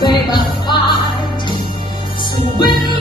they must fight to win.